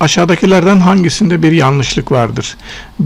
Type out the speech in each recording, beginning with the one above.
Aşağıdakilerden hangisinde bir yanlışlık vardır?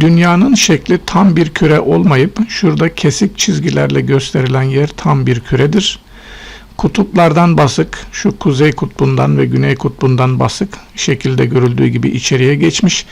Dünyanın şekli tam bir küre olmayıp şurada kesik çizgilerle gösterilen yer tam bir küredir. Kutuplardan basık, şu kuzey kutbundan ve güney kutbundan basık şekilde görüldüğü gibi içeriye geçmiş.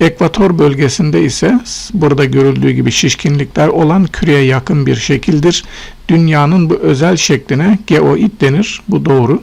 Ekvator bölgesinde ise burada görüldüğü gibi şişkinlikler olan küreye yakın bir şekildir. Dünyanın bu özel şekline geoid denir. Bu doğru.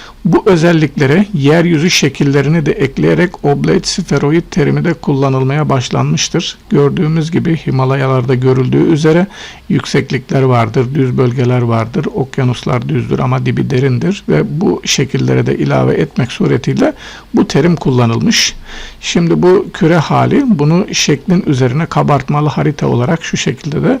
Bu özelliklere yeryüzü şekillerini de ekleyerek oblate sferoid terimi de kullanılmaya başlanmıştır. Gördüğümüz gibi Himalayalarda görüldüğü üzere yükseklikler vardır, düz bölgeler vardır, okyanuslar düzdür ama dibi derindir ve bu şekillere de ilave etmek suretiyle bu terim kullanılmış. Şimdi bu küre hali bunu şeklin üzerine kabartmalı harita olarak şu şekilde de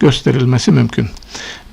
gösterilmesi mümkün.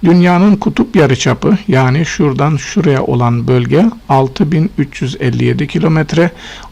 Dünyanın kutup yarıçapı yani şuradan şuraya olan bölge 6357 kilometre,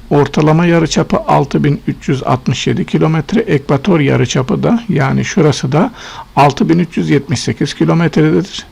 ortalama yarıçapı 6367 kilometre, ekvator yarıçapı da yani şurası da 6378 kilometredir.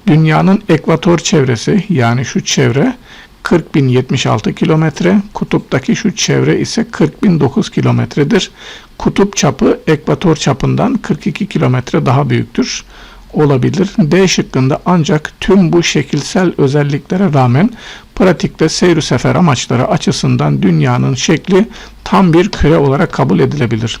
Dünyanın ekvator çevresi yani şu çevre 40.076 kilometre, kutuptaki şu çevre ise 40.009 kilometredir. Kutup çapı ekvator çapından 42 kilometre daha büyüktür olabilir. D şıkkında ancak tüm bu şekilsel özelliklere rağmen pratikte seyir sefer amaçları açısından dünyanın şekli tam bir küre olarak kabul edilebilir.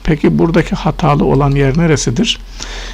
Peki buradaki hatalı olan yer neresidir?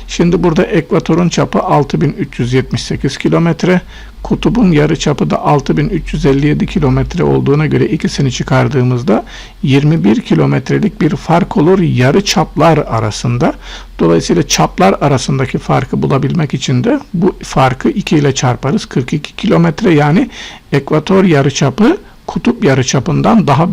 Şimdi burada ekvatorun çapı 6378 kilometre, kutubun yarı çapı da 6357 kilometre olduğuna göre ikisini çıkardığımızda 21 kilometrelik bir fark olur yarı çaplar arasında. Dolayısıyla çaplar arasındaki farkı bulabilmek için de bu farkı 2 ile çarparız. 42 kilometre yani ekvator yarıçapı kutup yarıçapından daha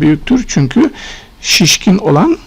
büyüktür. Çünkü şişkin olan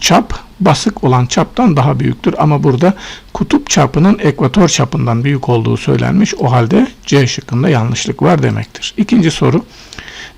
çap basık olan çaptan daha büyüktür. Ama burada kutup çapının ekvator çapından büyük olduğu söylenmiş. O halde C şıkkında yanlışlık var demektir. İkinci soru.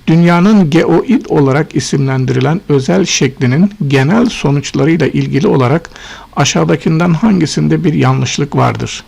Dünyanın geoid olarak isimlendirilen özel şeklinin genel sonuçlarıyla ilgili olarak aşağıdakinden hangisinde bir yanlışlık vardır?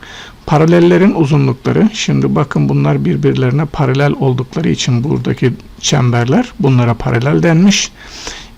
Paralellerin uzunlukları, şimdi bakın bunlar birbirlerine paralel oldukları için buradaki çemberler bunlara paralel denmiş.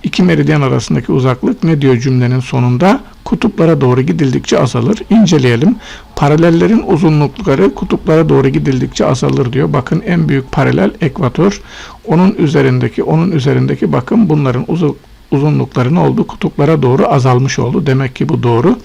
İki meridyen arasındaki uzaklık ne diyor cümlenin sonunda? Kutuplara doğru gidildikçe azalır. İnceleyelim. Paralellerin uzunlukları kutuplara doğru gidildikçe azalır diyor. Bakın en büyük paralel ekvator. Onun üzerindeki, onun üzerindeki bakın bunların uzun, uzunlukları ne oldu? Kutuplara doğru azalmış oldu. Demek ki bu doğru.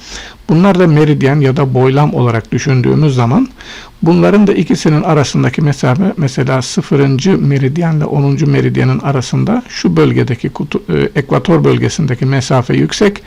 Bunlar da meridyen ya da boylam olarak düşündüğümüz zaman bunların da ikisinin arasındaki mesafe mesela 0. meridyen ile 10. meridyenin arasında şu bölgedeki kutu, e, ekvator bölgesindeki mesafe yüksek.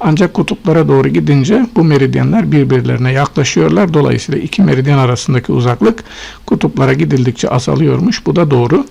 Ancak kutuplara doğru gidince bu meridyenler birbirlerine yaklaşıyorlar. Dolayısıyla iki meridyen arasındaki uzaklık kutuplara gidildikçe azalıyormuş. Bu da doğru.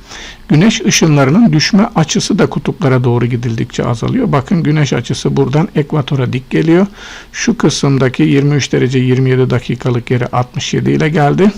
Güneş ışınlarının düşme açısı da kutuplara doğru gidildikçe azalıyor. Bakın güneş açısı buradan ekvatora dik geliyor. Şu kısımdaki 23 derece 27 dakikalık yere 67 ile geldi.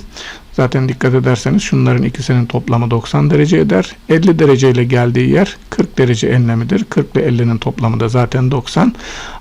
Zaten dikkat ederseniz şunların ikisinin toplamı 90 derece eder. 50 derece ile geldiği yer 40 derece enlemidir. 40 ile 50'nin toplamı da zaten 90.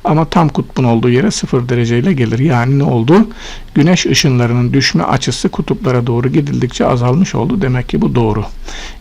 Ama tam kutbun olduğu yere 0 derece ile gelir. Yani ne oldu? Güneş ışınlarının düşme açısı kutuplara doğru gidildikçe azalmış oldu. Demek ki bu doğru.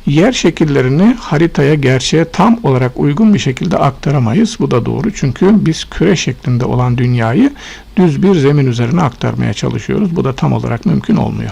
Yer şekillerini haritaya gerçeğe tam olarak uygun bir şekilde aktaramayız. Bu da doğru. Çünkü biz küre şeklinde olan dünyayı düz bir zemin üzerine aktarmaya çalışıyoruz. Bu da tam olarak mümkün olmuyor.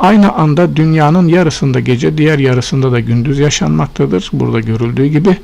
Aynı anda dünyanın yarısında gece, diğer yarısında da gündüz yaşanmaktadır. Burada görüldüğü gibi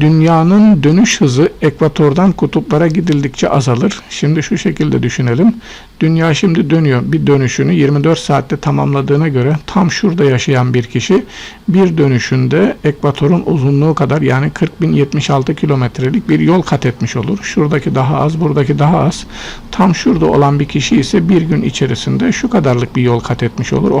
dünyanın dönüş hızı ekvatordan kutuplara gidildikçe azalır. Şimdi şu şekilde düşünelim. Dünya şimdi dönüyor. Bir dönüşünü 24 saatte tamamladığına göre tam şurada yaşayan bir kişi bir dönüşünde ekvatorun uzunluğu kadar yani 40.076 kilometrelik bir yol kat etmiş olur. Şuradaki daha az, buradaki daha az. Tam şurada olan bir kişi ise bir gün içerisinde şu kadarlık bir yol kat etmiş olur. O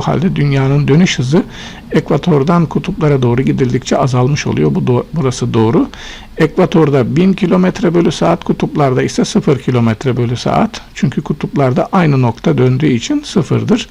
halde dünyanın dönüş hızı ekvatordan kutuplara doğru gidildikçe azalmış oluyor. Bu do burası doğru. Ekvatorda 1000 km bölü saat, kutuplarda ise 0 km bölü saat. Çünkü kutuplarda aynı nokta döndüğü için sıfırdır.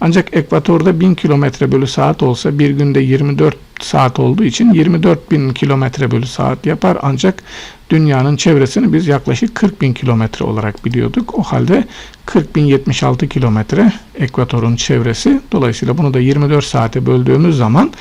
Ancak ekvatorda 1000 km bölü saat olsa bir günde 24 saat olduğu için 24 bin kilometre bölü saat yapar. Ancak dünyanın çevresini biz yaklaşık 40 bin kilometre olarak biliyorduk. O halde 40 bin 76 kilometre ekvatorun çevresi. Dolayısıyla bunu da 24 saate böldüğümüz zaman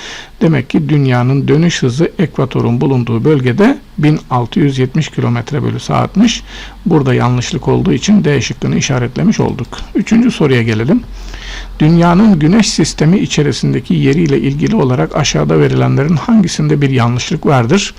Demek ki dünyanın dönüş hızı ekvatorun bulunduğu bölgede 1670 km bölü saatmiş. Burada yanlışlık olduğu için D şıkkını işaretlemiş olduk. Üçüncü soruya gelelim. Dünyanın güneş sistemi içerisindeki yeriyle ilgili olarak aşağıda verilenlerin hangisinde bir yanlışlık vardır?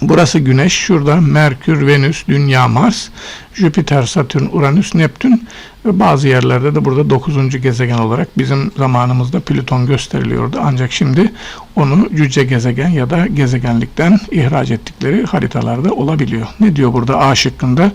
Burası Güneş, şurada Merkür, Venüs, Dünya, Mars, Jüpiter, Satürn, Uranüs, Neptün ve bazı yerlerde de burada 9. gezegen olarak bizim zamanımızda Plüton gösteriliyordu. Ancak şimdi onu cüce gezegen ya da gezegenlikten ihraç ettikleri haritalarda olabiliyor. Ne diyor burada A şıkkında?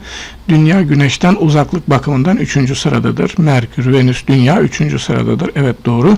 Dünya Güneş'ten uzaklık bakımından 3. sıradadır. Merkür, Venüs, Dünya 3. sıradadır. Evet doğru.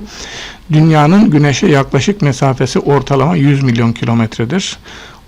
Dünyanın Güneş'e yaklaşık mesafesi ortalama 100 milyon kilometredir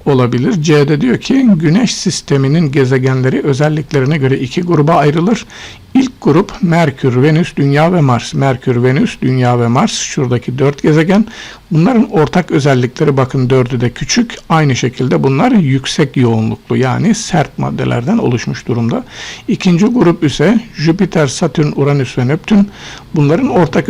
olabilir. C'de diyor ki güneş sisteminin gezegenleri özelliklerine göre iki gruba ayrılır. İlk grup Merkür, Venüs, Dünya ve Mars. Merkür, Venüs, Dünya ve Mars şuradaki dört gezegen. Bunların ortak özellikleri bakın dördü de küçük. Aynı şekilde bunlar yüksek yoğunluklu yani sert maddelerden oluşmuş durumda. İkinci grup ise Jüpiter, Satürn, Uranüs ve Neptün. Bunların ortak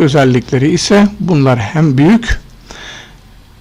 özellikleri ise bunlar hem büyük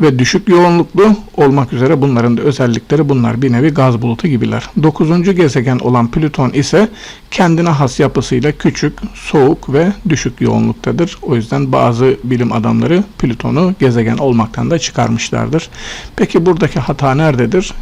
ve düşük yoğunluklu olmak üzere bunların da özellikleri bunlar bir nevi gaz bulutu gibiler. Dokuzuncu gezegen olan Plüton ise kendine has yapısıyla küçük, soğuk ve düşük yoğunluktadır. O yüzden bazı bilim adamları Plüton'u gezegen olmaktan da çıkarmışlardır. Peki buradaki hata nerededir?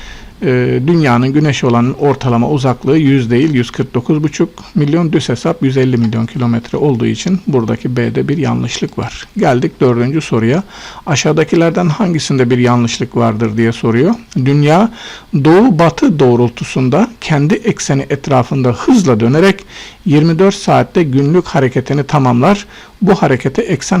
E, dünyanın güneşe olan ortalama uzaklığı 100 değil 149,5 milyon düz hesap 150 milyon kilometre olduğu için buradaki B'de bir yanlışlık var. Geldik dördüncü soruya. Aşağıdakilerden hangisinde bir yanlışlık vardır diye soruyor. Dünya doğu batı doğrultusunda kendi ekseni etrafında hızla dönerek 24 saatte günlük hareketini tamamlar. Bu harekete eksen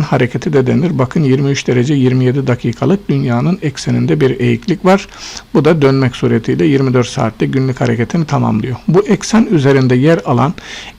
hareketi de denir. Bakın 23 derece 27 dakikalık dünyanın ekseninde bir eğiklik var. Bu da dönmek suretiyle 24 saatte günlük hareketini tamamlıyor. Bu eksen üzerinde yer alan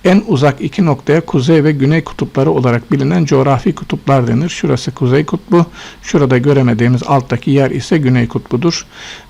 en uzak iki noktaya kuzey ve güney kutupları olarak bilinen coğrafi kutuplar denir. Şurası kuzey kutbu, şurada göremediğimiz alttaki yer ise güney kutbudur.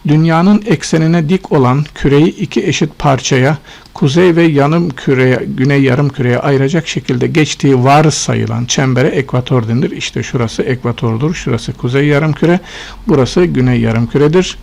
Dünyanın eksenine dik olan küreyi iki eşit parçaya kuzey ve yanım küreye, güney yarım küreye ayıracak şekilde geçtiği varsayılan çembere ekvator denir. İşte şurası ekvatordur, şurası kuzey yarım küre, burası güney yarım küredir.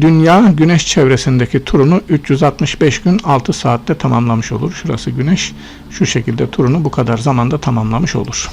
Dünya güneş çevresindeki turunu 365 gün 6 saatte tamamlamış olur. Şurası güneş şu şekilde turunu bu kadar zamanda tamamlamış olur.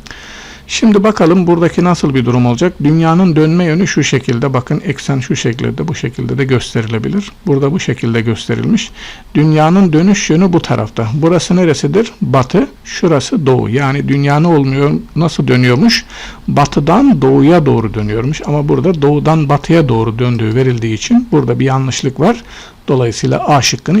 Şimdi bakalım buradaki nasıl bir durum olacak. Dünyanın dönme yönü şu şekilde. Bakın eksen şu şekilde bu şekilde de gösterilebilir. Burada bu şekilde gösterilmiş. Dünyanın dönüş yönü bu tarafta. Burası neresidir? Batı. Şurası doğu. Yani dünya ne olmuyor? Nasıl dönüyormuş? Batıdan doğuya doğru dönüyormuş. Ama burada doğudan batıya doğru döndüğü verildiği için burada bir yanlışlık var. Dolayısıyla A şıkkını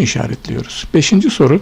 işaretliyoruz. Beşinci soru.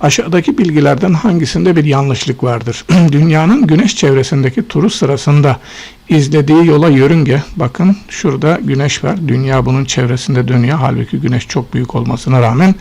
Aşağıdaki bilgilerden hangisinde bir yanlışlık vardır? Dünyanın güneş çevresindeki turu sırasında izlediği yola yörünge, bakın şurada güneş var. Dünya bunun çevresinde dönüyor. Halbuki güneş çok büyük olmasına rağmen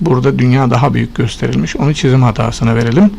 burada dünya daha büyük gösterilmiş. Onu çizim hatasına verelim.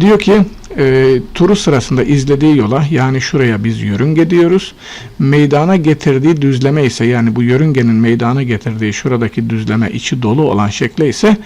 Diyor ki e, turu sırasında izlediği yola yani şuraya biz yörünge diyoruz. Meydana getirdiği düzleme ise yani bu yörüngenin meydana getirdiği şuradaki düzleme içi dolu olan şekle ise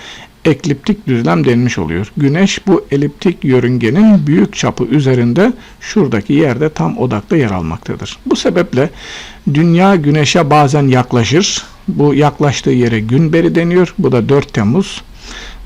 ekliptik düzlem denmiş oluyor. Güneş bu eliptik yörüngenin büyük çapı üzerinde şuradaki yerde tam odakta yer almaktadır. Bu sebeple dünya güneşe bazen yaklaşır. Bu yaklaştığı yere günberi deniyor. Bu da 4 Temmuz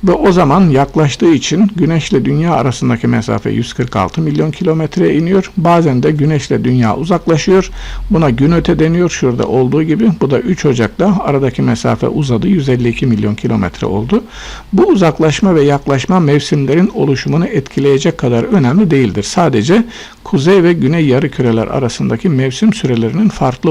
ve o zaman yaklaştığı için Güneş ile Dünya arasındaki mesafe 146 milyon kilometreye iniyor. Bazen de Güneş ile Dünya uzaklaşıyor. Buna gün öte deniyor şurada olduğu gibi. Bu da 3 Ocak'ta aradaki mesafe uzadı 152 milyon kilometre oldu. Bu uzaklaşma ve yaklaşma mevsimlerin oluşumunu etkileyecek kadar önemli değildir. Sadece kuzey ve güney yarı küreler arasındaki mevsim sürelerinin farklı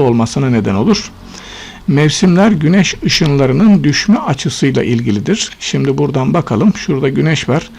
olmasına neden olur. Mevsimler güneş ışınlarının düşme açısıyla ilgilidir. Şimdi buradan bakalım. Şurada güneş var.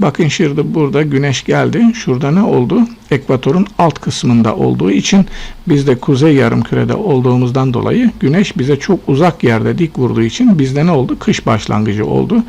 Bakın şimdi burada güneş geldi. Şurada ne oldu? Ekvatorun alt kısmında olduğu için biz de kuzey yarımkürede olduğumuzdan dolayı güneş bize çok uzak yerde dik vurduğu için bizde ne oldu? Kış başlangıcı oldu.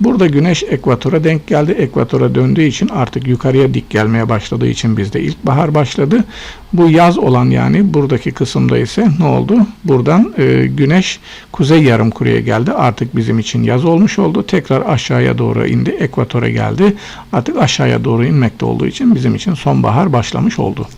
Burada güneş ekvatora denk geldi. Ekvatora döndüğü için artık yukarıya dik gelmeye başladığı için bizde ilkbahar başladı. Bu yaz olan yani buradaki kısımda ise ne oldu? Buradan e, güneş kuzey yarımküreye geldi. Artık bizim için yaz olmuş oldu. Tekrar aşağıya doğru indi. Ekvatora geldi. Artık aşağıya doğru inmekte olduğu için bizim için sonbahar başlamış oldu.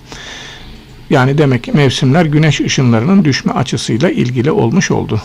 Yani demek ki mevsimler güneş ışınlarının düşme açısıyla ilgili olmuş oldu.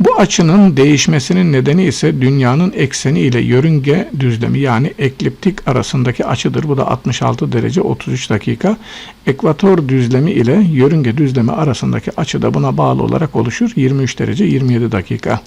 Bu açının değişmesinin nedeni ise dünyanın ekseni ile yörünge düzlemi yani ekliptik arasındaki açıdır. Bu da 66 derece 33 dakika. Ekvator düzlemi ile yörünge düzlemi arasındaki açı da buna bağlı olarak oluşur. 23 derece 27 dakika.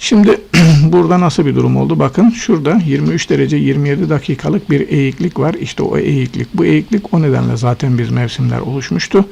Şimdi burada nasıl bir durum oldu? Bakın şurada 23 derece 27 dakikalık bir eğiklik var. İşte o eğiklik. Bu eğiklik o nedenle zaten biz mevsimler oluşmuştu.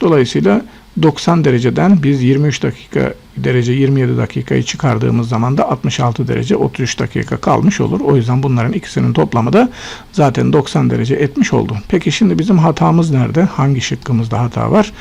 Dolayısıyla 90 dereceden biz 23 dakika derece 27 dakikayı çıkardığımız zaman da 66 derece 33 dakika kalmış olur. O yüzden bunların ikisinin toplamı da zaten 90 derece etmiş oldu. Peki şimdi bizim hatamız nerede? Hangi şıkkımızda hata var?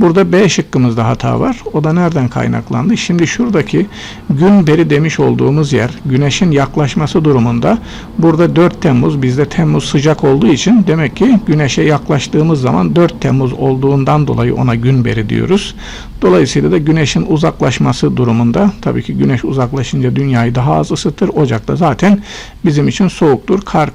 Burada B şıkkımızda hata var. O da nereden kaynaklandı? Şimdi şuradaki gün beri demiş olduğumuz yer güneşin yaklaşması durumunda burada 4 Temmuz bizde Temmuz sıcak olduğu için demek ki güneşe yaklaştığımız zaman 4 Temmuz olduğundan dolayı ona gün beri diyoruz. Dolayısıyla da güneşin uzaklaşması durumunda tabii ki güneş uzaklaşınca dünyayı daha az ısıtır. Ocakta zaten bizim için soğuktur. Kar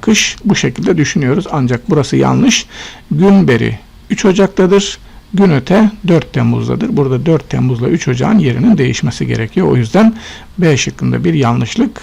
kış bu şekilde düşünüyoruz. Ancak burası yanlış. Gün beri 3 Ocak'tadır. Gün öte 4 Temmuz'dadır. Burada 4 Temmuz'la 3 Ocak'ın yerinin değişmesi gerekiyor. O yüzden B şıkkında bir yanlışlık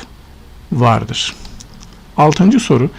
vardır. Altıncı soru.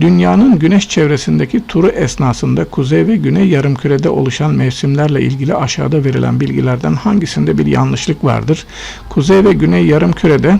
Dünyanın güneş çevresindeki turu esnasında kuzey ve güney yarımkürede oluşan mevsimlerle ilgili aşağıda verilen bilgilerden hangisinde bir yanlışlık vardır? Kuzey ve güney yarımkürede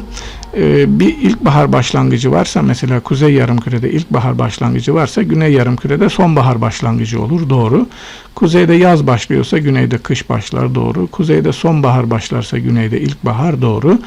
e, bir ilkbahar başlangıcı varsa mesela kuzey yarımkürede ilkbahar başlangıcı varsa güney yarımkürede sonbahar başlangıcı olur. Doğru. Kuzeyde yaz başlıyorsa güneyde kış başlar. Doğru. Kuzeyde sonbahar başlarsa güneyde ilkbahar. Doğru.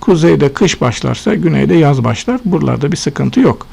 Kuzeyde kış başlarsa güneyde yaz başlar. Buralarda bir sıkıntı yok.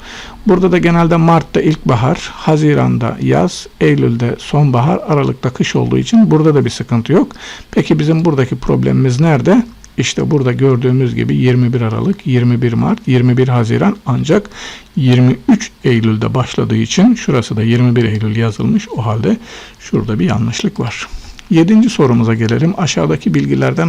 Burada da genelde Mart'ta ilkbahar, Haziran'da yaz, Eylül'de sonbahar, Aralık'ta kış olduğu için burada da bir sıkıntı yok. Peki bizim buradaki problemimiz nerede? İşte burada gördüğümüz gibi 21 Aralık, 21 Mart, 21 Haziran ancak 23 Eylül'de başladığı için şurası da 21 Eylül yazılmış. O halde şurada bir yanlışlık var. Yedinci sorumuza gelelim. Aşağıdaki bilgilerden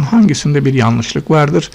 hangisinde bir yanlışlık vardır?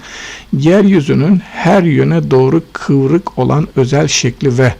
Yeryüzünün her yöne doğru kıvrık olan özel şekli ve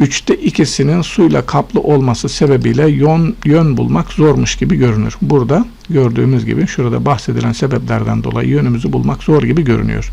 üçte ikisinin suyla kaplı olması sebebiyle yön, yön bulmak zormuş gibi görünür. Burada gördüğümüz gibi şurada bahsedilen sebeplerden dolayı yönümüzü bulmak zor gibi görünüyor.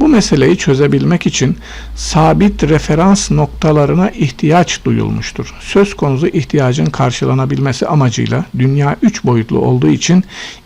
Bu meseleyi çözebilmek için sabit referans noktalarına ihtiyaç duyulmuştur. Söz konusu ihtiyacın karşılanabilmesi amacıyla dünya 3 boyutlu olduğu için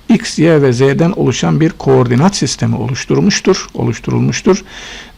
X, Y ve Z'den oluşan bir koordinat sistemi oluşturmuştur, oluşturulmuştur.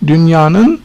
Dünyanın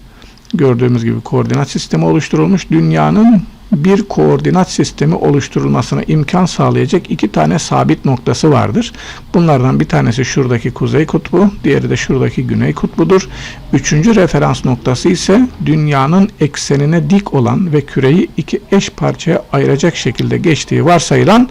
gördüğümüz gibi koordinat sistemi oluşturulmuş. Dünyanın bir koordinat sistemi oluşturulmasına imkan sağlayacak iki tane sabit noktası vardır. Bunlardan bir tanesi şuradaki kuzey kutbu, diğeri de şuradaki güney kutbudur. Üçüncü referans noktası ise dünyanın eksenine dik olan ve küreyi iki eş parçaya ayıracak şekilde geçtiği varsayılan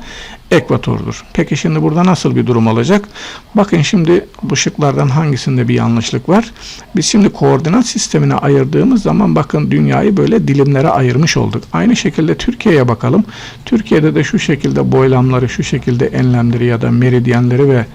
ekvatordur. Peki şimdi burada nasıl bir durum olacak? Bakın şimdi bu şıklardan hangisinde bir yanlışlık var? Biz şimdi koordinat sistemine ayırdığımız zaman bakın dünyayı böyle dilimlere ayırmış olduk. Aynı şekilde Türkiye'ye bakalım. Türkiye'de de şu şekilde boylamları, şu şekilde enlemleri ya da meridyenleri ve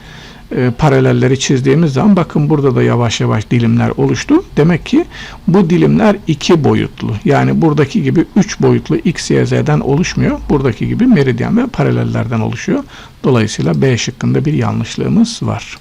e, paralelleri çizdiğimiz zaman bakın burada da yavaş yavaş dilimler oluştu. Demek ki bu dilimler iki boyutlu. Yani buradaki gibi üç boyutlu x, y, z'den oluşmuyor. Buradaki gibi meridyen ve paralellerden oluşuyor. Dolayısıyla B şıkkında bir yanlışlığımız var.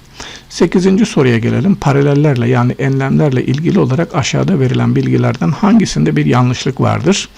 Sekizinci soruya gelelim. Paralellerle yani enlemlerle ilgili olarak aşağıda verilen bilgilerden hangisinde bir yanlışlık vardır?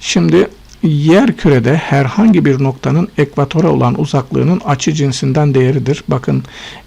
Şimdi yer kürede herhangi bir noktanın ekvatora olan uzaklığının açı cinsinden değeridir. Bakın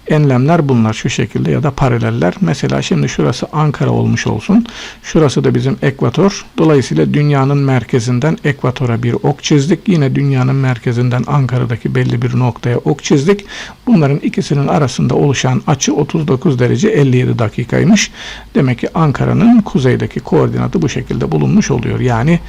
enlemler bunlar şu şekilde ya da paraleller. Mesela şimdi şurası Ankara olmuş olsun. Şurası da bizim ekvator. Dolayısıyla dünyanın merkezinden ekvatora bir ok çizdik. Yine dünyanın merkezinden Ankara'daki belli bir noktaya ok çizdik. Bunların ikisinin arasında oluşan açı 39 derece 57 dakikaymış. Demek ki Ankara'nın kuzeydeki koordinatı bu şekilde bulunmuş oluyor. Yani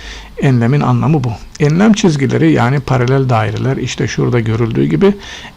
enlemin anlamı bu. Enlem çizgileri yani paralel daireler işte şurada görüldüğü gibi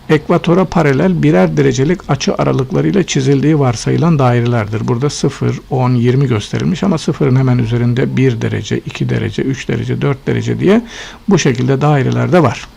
ekvatora paralel birer derecelik açı aralıklarıyla çizildiği varsayılan dairelerdir. Burada 0, 10, 20 gösterilmiş ama 0'ın hemen üzerinde 1 derece, 2 derece, 3 derece, 4 derece diye bu şekilde dairelerde var.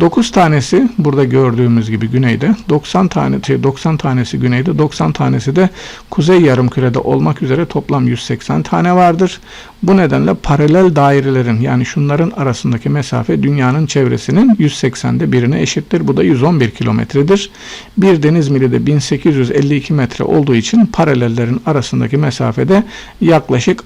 9 tanesi burada gördüğümüz gibi güneyde, 90 tane 90 tanesi güneyde, 90 tanesi de kuzey yarımkürede olmak üzere toplam 180 tane vardır. Bu nedenle paralel dairelerin yani şunların arasındaki mesafe dünyanın çevresinin 180'de birine eşittir. Bu da 111 kilometredir. Bir deniz mili de 1852 metre olduğu için paralellerin arasındaki mesafede yaklaşık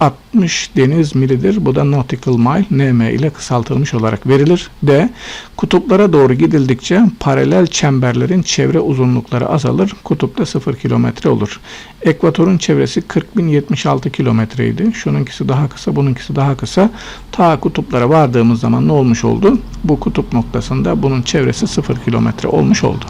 60 deniz milidir. Bu da nautical mile nm ile kısaltılmış olarak verilir. D. Kutuplara doğru gidildikçe paralel çemberlerin çevre uzunlukları azalır. Kutupta 0 kilometre olur. Ekvatorun çevresi 40.076 kilometreydi. Şununkisi daha kısa, bununkisi daha kısa. Ta kutuplara vardığımız zaman ne olmuş oldu? Bu kutup noktasında bunun çevresi 0 kilometre olmuş oldu.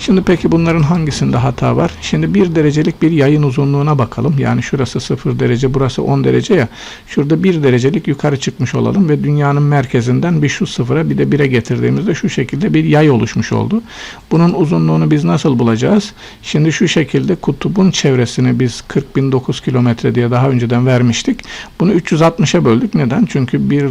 Şimdi peki bunların hangisinde hata var? Şimdi bir derecelik bir yayın uzunluğuna bakalım. Yani şurası 0 derece, burası 10 derece ya. Şurada bir derecelik yukarı çıkmış olalım ve dünyanın merkezinden bir şu sıfıra bir de 1'e getirdiğimizde şu şekilde bir yay oluşmuş oldu. Bunun uzunluğunu biz nasıl bulacağız? Şimdi şu şekilde kutubun çevresini biz 40.009 kilometre diye daha önceden vermiştik. Bunu 360'a böldük. Neden? Çünkü bir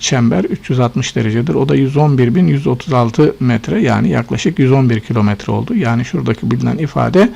çember 360 derecedir. O da 111.136 metre yani yaklaşık 111 kilometre oldu. Yani şuradaki bilinen ifade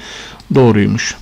doğruymuş.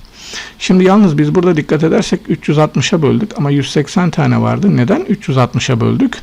Şimdi yalnız biz burada dikkat edersek 360'a böldük ama 180 tane vardı. Neden 360'a böldük?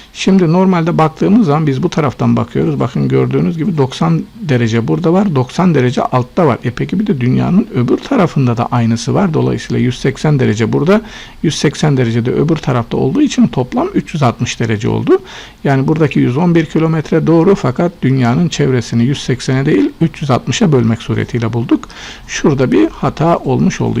Şimdi normalde baktığımız zaman biz bu taraftan bakıyoruz. Bakın gördüğünüz gibi 90 derece burada var. 90 derece altta var. E peki bir de dünyanın öbür tarafında da aynısı var. Dolayısıyla 180 derece burada. 180 derecede öbür tarafta olduğu için toplam 360 derece oldu. Yani buradaki 111 kilometre doğru fakat dünyanın çevresini 180'e değil 360'a bölmek suretiyle bulduk. Şurada bir hata olmuş oldu.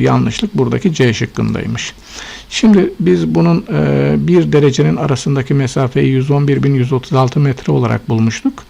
Yanlışlık buradaki C şıkkındaymış. Şimdi biz bunun e, bir derecenin arasındaki mesafeyi 111.136 metre olarak bulmuştuk.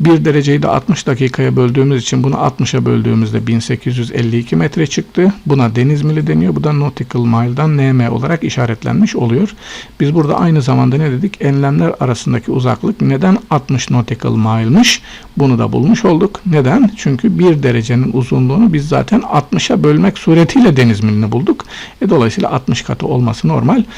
Bir dereceyi de 60 dakikaya böldüğümüz için bunu 60'a böldüğümüzde 1852 metre çıktı. Buna deniz mili deniyor. Bu da nautical mile'dan nm olarak işaretlenmiş oluyor. Biz burada aynı zamanda ne dedik? Enlemler arasındaki uzaklık neden 60 nautical mile'mış? Bunu da bulmuş olduk. Neden? Çünkü bir derecenin uzunluğunu biz zaten 60'a bölmek suretiyle deniz milini bulduk. E, dolayısıyla 60 katı olması normal.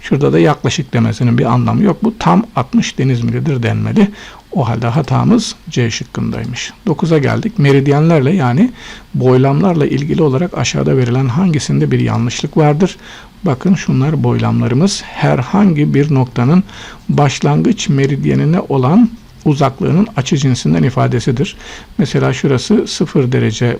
Şurada da yaklaşık demesinin bir anlamı yok. Bu tam 60 deniz milidir denmeli. O halde hatamız C şıkkındaymış. 9'a geldik. Meridyenlerle yani boylamlarla ilgili olarak aşağıda verilen hangisinde bir yanlışlık vardır? Bakın şunlar boylamlarımız. Herhangi bir noktanın başlangıç meridyenine olan uzaklığının açı cinsinden ifadesidir. Mesela şurası 0 derece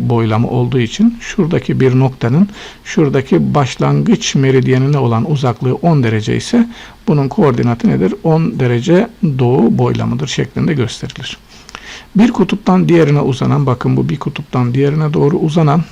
boylamı olduğu için şuradaki bir noktanın şuradaki başlangıç meridyenine olan uzaklığı 10 derece ise bunun koordinatı nedir? 10 derece doğu boylamıdır şeklinde gösterilir. Bir kutuptan diğerine uzanan bakın bu bir kutuptan diğerine doğru uzanan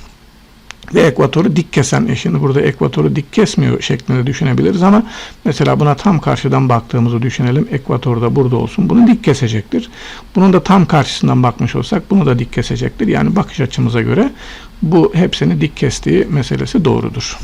ve ekvatoru dik kesen e şimdi burada ekvatoru dik kesmiyor şeklinde düşünebiliriz ama mesela buna tam karşıdan baktığımızı düşünelim. Ekvator da burada olsun. Bunu dik kesecektir. Bunun da tam karşısından bakmış olsak bunu da dik kesecektir. Yani bakış açımıza göre bu hepsini dik kestiği meselesi doğrudur.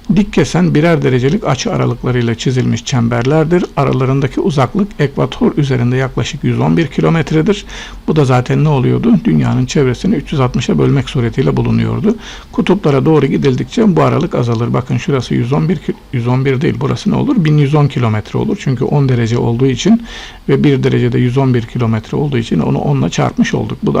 Dik kesen birer derecelik açı aralıklarıyla çizilmiş çemberlerdir. Aralarındaki uzaklık ekvator üzerinde yaklaşık 111 kilometredir. Bu da zaten ne oluyordu? Dünyanın çevresini 360'a bölmek suretiyle bulunuyordu. Kutuplara doğru gidildikçe bu aralık azalır. Bakın şurası 111 111 değil. Burası ne olur? 1110 kilometre olur. Çünkü 10 derece olduğu için ve 1 derecede 111 kilometre olduğu için onu 10 ile çarpmış olduk. Bu da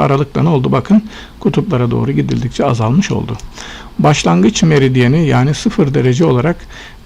aralıkta ne oldu? Bakın kutuplara doğru gidildikçe azalmış oldu. Başlangıç meridyeni yani 0 derece olarak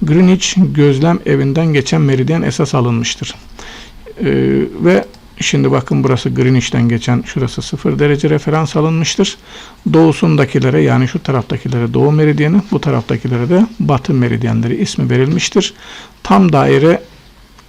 Greenwich gözlem evinden geçen meridyen esas alınmıştır. Ee, ve şimdi bakın burası Greenwich'ten geçen şurası 0 derece referans alınmıştır. Doğusundakilere yani şu taraftakilere doğu meridyeni bu taraftakilere de batı meridyenleri ismi verilmiştir. Tam daire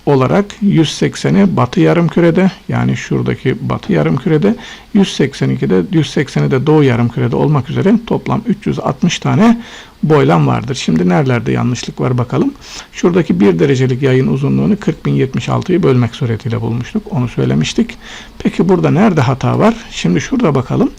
olarak 180'i batı yarımkürede yani şuradaki batı yarımkürede 182'de 180'i de doğu yarımkürede olmak üzere toplam 360 tane boylam vardır. Şimdi nerelerde yanlışlık var bakalım. Şuradaki 1 derecelik yayın uzunluğunu 40.076'yı bölmek suretiyle bulmuştuk. Onu söylemiştik. Peki burada nerede hata var? Şimdi şurada bakalım.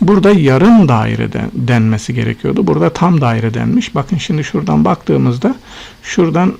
Burada yarım daire denmesi gerekiyordu. Burada tam daire denmiş. Bakın şimdi şuradan baktığımızda şuradan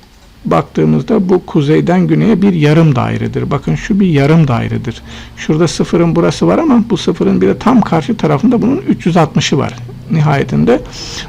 baktığımızda bu kuzeyden güneye bir yarım dairedir. Bakın şu bir yarım dairedir. Şurada sıfırın burası var ama bu sıfırın bir de tam karşı tarafında bunun 360'ı var. Nihayetinde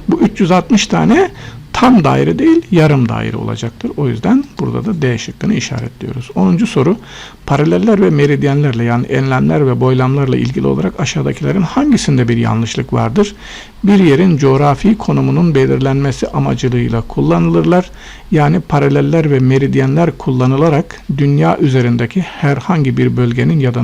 bu 360 tane tam daire değil yarım daire olacaktır. O yüzden bu Burada da D şıkkını işaretliyoruz. 10. soru paraleller ve meridyenlerle yani enlemler ve boylamlarla ilgili olarak aşağıdakilerin hangisinde bir yanlışlık vardır? Bir yerin coğrafi konumunun belirlenmesi amacılığıyla kullanılırlar. Yani paraleller ve meridyenler kullanılarak dünya üzerindeki herhangi bir bölgenin ya da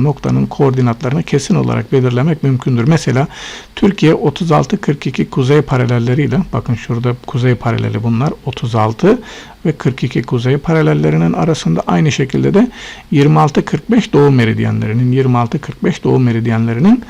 noktanın koordinatlarını kesin olarak belirlemek mümkündür. Mesela Türkiye 36-42 kuzey paralelleriyle bakın şurada kuzey paraleli bunlar 36 ve 42 kuzey paralellerinin arasında aynı şekilde de 26-45 doğu meridyenlerinin 26-45 doğu meridyenlerinin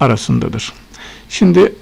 arasındadır. Şimdi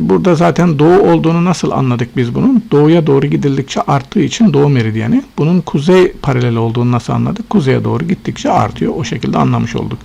Burada zaten doğu olduğunu nasıl anladık biz bunun? Doğuya doğru gidildikçe arttığı için doğu meridyeni. Bunun kuzey paralel olduğunu nasıl anladık? Kuzeye doğru gittikçe artıyor. O şekilde anlamış olduk.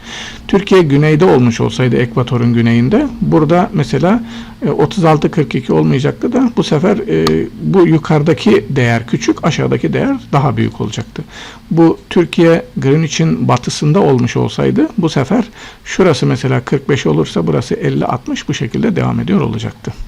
Türkiye güneyde olmuş olsaydı ekvatorun güneyinde burada mesela 36-42 e, olmayacaktı da bu sefer e, bu yukarıdaki değer küçük aşağıdaki değer daha büyük olacaktı. Bu Türkiye Greenwich'in batısında olmuş olsaydı bu sefer şurası mesela 45 olursa burası 50-60 bu şekilde devam ediyor olacaktı.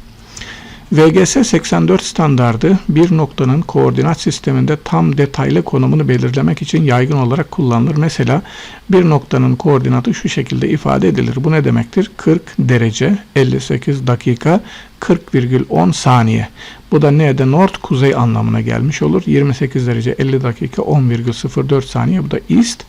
VGS 84 standardı bir noktanın koordinat sisteminde tam detaylı konumunu belirlemek için yaygın olarak kullanılır. Mesela bir noktanın koordinatı şu şekilde ifade edilir. Bu ne demektir? 40 derece 58 dakika 40,10 saniye. Bu da nerede? North kuzey anlamına gelmiş olur. 28 derece 50 dakika 10,04 saniye. Bu da east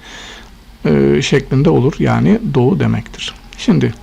e, şeklinde olur. Yani doğu demektir. Şimdi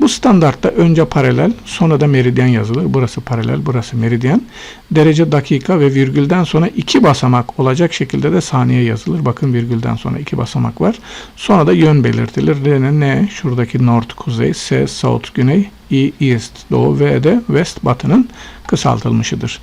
bu standartta önce paralel sonra da meridyen yazılır. Burası paralel, burası meridyen. Derece, dakika ve virgülden sonra iki basamak olacak şekilde de saniye yazılır. Bakın virgülden sonra iki basamak var. Sonra da yön belirtilir. R ne? Şuradaki north kuzey, S south güney, E east doğu ve de west batının kısaltılmışıdır.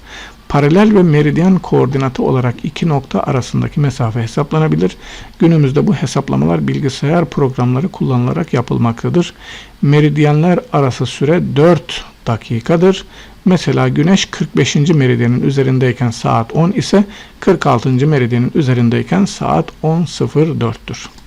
Paralel ve meridyen koordinatı olarak iki nokta arasındaki mesafe hesaplanabilir. Günümüzde bu hesaplamalar bilgisayar programları kullanılarak yapılmaktadır. Meridyenler arası süre 4 dakikadır. Mesela güneş 45. meridyenin üzerindeyken saat 10 ise 46. meridyenin üzerindeyken saat 10.04'tür.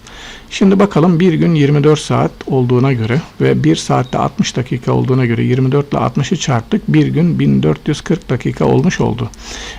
Şimdi bakalım bir gün 24 saat olduğuna göre ve 1 saatte 60 dakika olduğuna göre 24 ile 60'ı çarptık. Bir gün 1440 dakika olmuş oldu.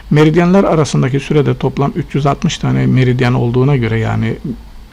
Meridyenler arasındaki sürede toplam 360 tane meridyen olduğuna göre yani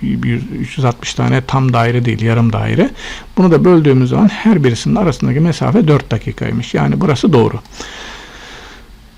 360 tane tam daire değil yarım daire. Bunu da böldüğümüz zaman her birisinin arasındaki mesafe 4 dakikaymış. Yani burası doğru.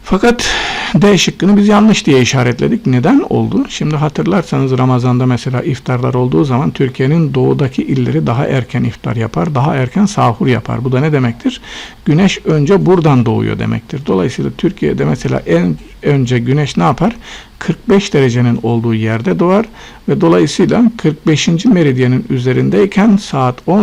Fakat D şıkkını biz yanlış diye işaretledik. Neden oldu? Şimdi hatırlarsanız Ramazan'da mesela iftarlar olduğu zaman Türkiye'nin doğudaki illeri daha erken iftar yapar, daha erken sahur yapar. Bu da ne demektir? Güneş önce buradan doğuyor demektir. Dolayısıyla Türkiye'de mesela en önce güneş ne yapar? 45 derecenin olduğu yerde doğar ve dolayısıyla 45. meridyenin üzerindeyken saat 10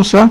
ise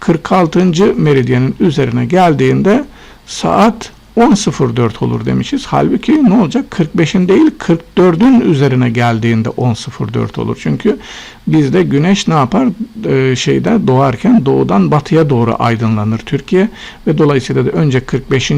46. meridyenin üzerine geldiğinde saat 10.04 olur demişiz. Halbuki ne olacak? 45'in değil 44'ün üzerine geldiğinde 10.04 olur. Çünkü bizde güneş ne yapar? Ee, şeyde doğarken doğudan batıya doğru aydınlanır Türkiye ve dolayısıyla da önce 45.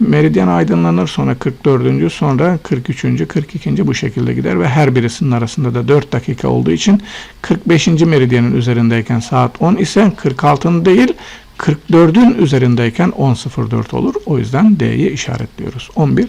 Meridyen aydınlanır sonra 44. sonra 43. 42. bu şekilde gider ve her birisinin arasında da 4 dakika olduğu için 45. meridyenin üzerindeyken saat 10 ise 46'ın değil 44'ün üzerindeyken 10.04 olur. O yüzden D'yi işaretliyoruz. 11.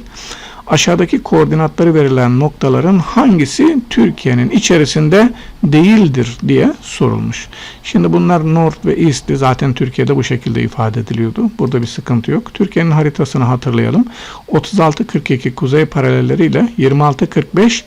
Aşağıdaki koordinatları verilen noktaların hangisi Türkiye'nin içerisinde değildir diye sorulmuş. Şimdi bunlar North ve East'ti. Zaten Türkiye'de bu şekilde ifade ediliyordu. Burada bir sıkıntı yok. Türkiye'nin haritasını hatırlayalım. 36-42 kuzey paralelleriyle 26-45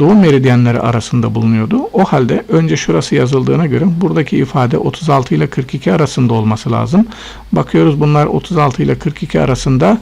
doğu meridyenleri arasında bulunuyordu. O halde önce şurası yazıldığına göre buradaki ifade 36 ile 42 arasında olması lazım. Bakıyoruz bunlar 36 ile 42 arasında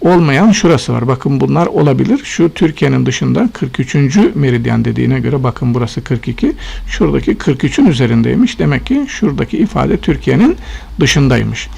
olmayan şurası var. Bakın bunlar olabilir. Şu Türkiye'nin dışında 43. meridyen dediğine göre bakın burası 42. Şuradaki 43'ün üzerindeymiş. Demek ki şuradaki ifade Türkiye'nin dışındaymış.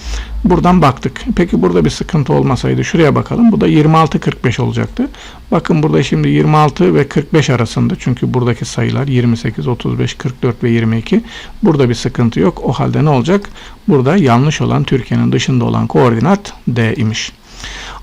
Buradan baktık. Peki burada bir sıkıntı olmasaydı şuraya bakalım. Bu da 26-45 olacaktı. Bakın burada şimdi 26 ve 45 arasında. Çünkü buradaki sayılar 28, 35, 44 ve 22. Burada bir sıkıntı yok. O halde ne olacak? Burada yanlış olan Türkiye'nin dışında olan koordinat D imiş.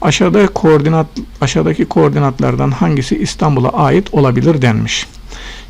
Aşağıda koordinat aşağıdaki koordinatlardan hangisi İstanbul'a ait olabilir denmiş.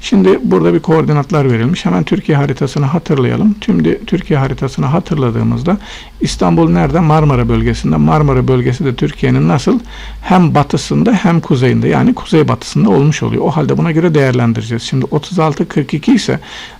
Şimdi burada bir koordinatlar verilmiş. Hemen Türkiye haritasını hatırlayalım. De Türkiye haritasını hatırladığımızda İstanbul nerede? Marmara bölgesinde. Marmara bölgesi de Türkiye'nin nasıl? Hem batısında hem kuzeyinde yani kuzey batısında olmuş oluyor. O halde buna göre değerlendireceğiz. Şimdi 36 42 ise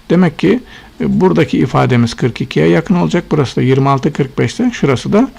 demek ki buradaki ifademiz 42'ye yakın olacak. Burası da 26 45 ise şurası da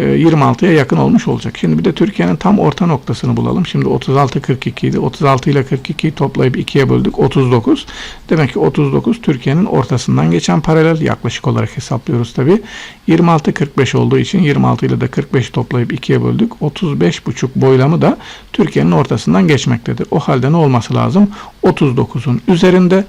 26'ya e, yakın olmuş olacak. Şimdi bir de Türkiye'nin tam orta noktasını bulalım. Şimdi 36 42 idi. 36 ile 42'yi toplayıp 2'ye böldük. 39. Demek ki 39 Türkiye'nin ortasından geçen paralel yaklaşık olarak hesaplıyoruz tabi. 26 45 olduğu için 26 ile de 45 toplayıp 2'ye böldük. 35,5 boylamı da Türkiye'nin ortasından geçmektedir. O halde ne olması lazım? 39'un üzerinde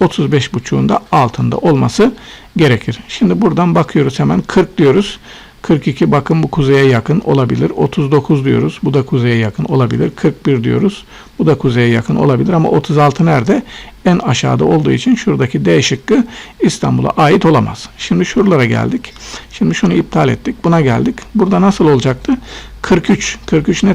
35,5'un da altında olması gerekir. Şimdi buradan bakıyoruz hemen 40 diyoruz. 42 bakın bu kuzeye yakın olabilir. 39 diyoruz. Bu da kuzeye yakın olabilir. 41 diyoruz. Bu da kuzeye yakın olabilir ama 36 nerede? En aşağıda olduğu için şuradaki D şıkkı İstanbul'a ait olamaz. Şimdi şuralara geldik. Şimdi şunu iptal ettik. Buna geldik. Burada nasıl olacaktı? 43. 43 ne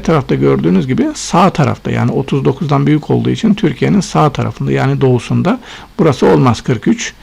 tarafta gördüğünüz gibi sağ tarafta yani 39'dan büyük olduğu için Türkiye'nin sağ tarafında yani doğusunda. Burası olmaz 43. E,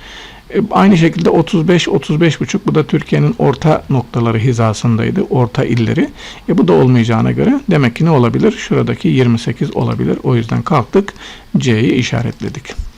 aynı şekilde 35 35 buçuk bu da Türkiye'nin orta noktaları hizasındaydı. Orta illeri. E bu da olmayacağına göre demek ki ne olabilir? Şuradaki 28 olabilir. O yüzden kalktık. C'yi işaretledik.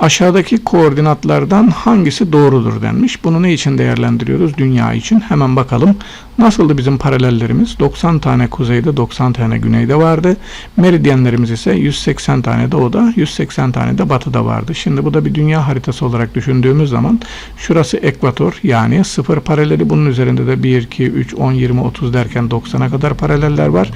Aşağıdaki koordinatlardan hangisi doğrudur denmiş. Bunu ne için değerlendiriyoruz? Dünya için. Hemen bakalım. Nasıldı bizim paralellerimiz? 90 tane kuzeyde, 90 tane güneyde vardı. Meridyenlerimiz ise 180 tane doğuda, 180 tane de batıda vardı. Şimdi bu da bir dünya haritası olarak düşündüğümüz zaman şurası ekvator yani sıfır paraleli. Bunun üzerinde de 1, 2, 3, 10, 20, 30 derken 90'a kadar paraleller var.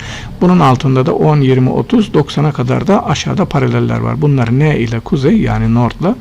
Bunun altında da 10, 20, 30, 90'a kadar da aşağıda paraleller var. Bunlar ne ile kuzey yani north'la.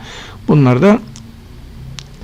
Bunlar da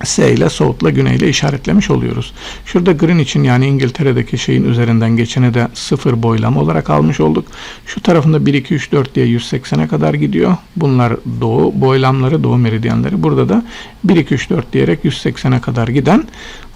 S ile South'la güneyle işaretlemiş oluyoruz. Şurada Greenwich'in yani İngiltere'deki şeyin üzerinden geçeni de sıfır boylam olarak almış olduk. Şu tarafında 1, 2, 3, 4 diye 180'e kadar gidiyor. Bunlar doğu boylamları, doğu meridyenleri. Burada da 1, 2, 3, 4 diyerek 180'e kadar giden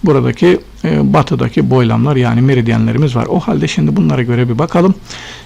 buradaki e, batıdaki boylamlar yani meridyenlerimiz var. O halde şimdi bunlara göre bir bakalım.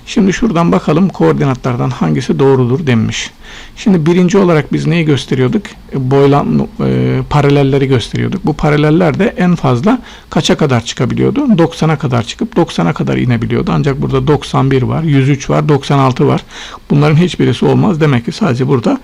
Şimdi şuradan bakalım koordinatlardan hangisi doğrudur denmiş. Şimdi birinci olarak biz neyi gösteriyorduk? E, boylam e, paralelleri gösteriyorduk. Bu paraleller de en fazla kaça kadar çıkabiliyordu? 90'a kadar çıkıp 90'a kadar inebiliyordu. Ancak burada 91 var, 103 var, 96 var. Bunların hiçbirisi olmaz. Demek ki sadece burada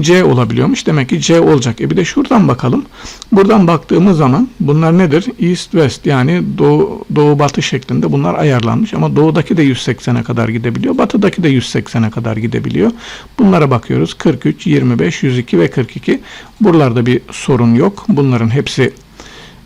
C olabiliyormuş. Demek ki C olacak. E bir de şuradan bakalım. Buradan baktığımız zaman bunlar nedir? East West yani doğu, doğu batı şeklinde bunlar ayarlanmış. Ama doğudaki de 180'e kadar gidebiliyor. Batıdaki de 180'e kadar gidebiliyor. Bunlara bakıyoruz. 43, 25, 102 ve 42. Buralarda bir sorun yok. Bunların hepsi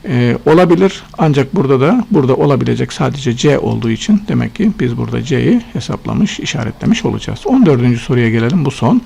e, olabilir. Ancak burada da burada olabilecek sadece C olduğu için demek ki biz burada C'yi hesaplamış, işaretlemiş olacağız. 14. soruya gelelim. Bu son.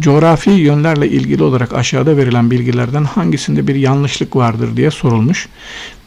Coğrafi yönlerle ilgili olarak aşağıda verilen bilgilerden hangisinde bir yanlışlık vardır diye sorulmuş.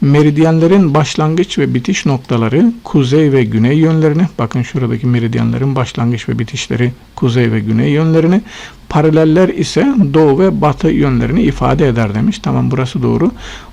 Meridyenlerin başlangıç ve bitiş noktaları kuzey ve güney yönlerini, bakın şuradaki meridyenlerin başlangıç ve bitişleri kuzey ve güney yönlerini, paraleller ise doğu ve batı yönlerini ifade eder demiş. Tamam burası doğru.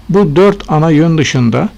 Bu dört ana yön dışında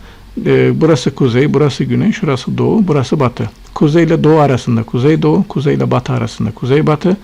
e, burası kuzey, burası güney, şurası doğu, burası batı. Kuzey ile doğu arasında kuzey doğu, kuzey ile batı arasında kuzey batı.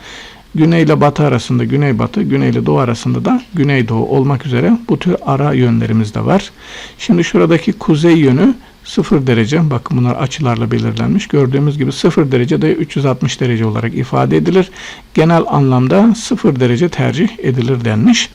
Güney ile batı arasında güney batı, güney ile doğu arasında da güney doğu olmak üzere bu tür ara yönlerimiz de var. Şimdi şuradaki kuzey yönü 0 derece. Bakın bunlar açılarla belirlenmiş. Gördüğümüz gibi 0 derece de 360 derece olarak ifade edilir. Genel anlamda 0 derece tercih edilir denmiş.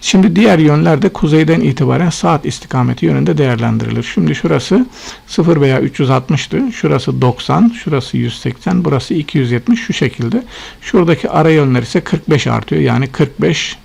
Şimdi diğer yönler de kuzeyden itibaren saat istikameti yönünde değerlendirilir. Şimdi şurası 0 veya 360'tı. Şurası 90, şurası 180, burası 270 şu şekilde. Şuradaki ara yönler ise 45 artıyor. Yani 45,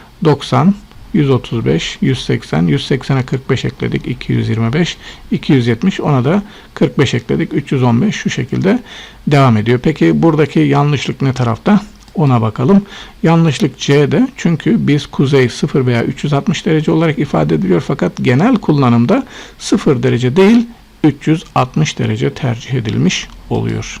90, 135, 180, 180'e 45 ekledik 225, 270 ona da 45 ekledik 315 şu şekilde devam ediyor. Peki buradaki yanlışlık ne tarafta? Ona bakalım. Yanlışlık C'de çünkü biz kuzey 0 veya 360 derece olarak ifade ediliyor fakat genel kullanımda 0 derece değil 360 derece tercih edilmiş oluyor.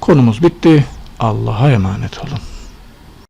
Konumuz bitti. Allah'a emanet olun.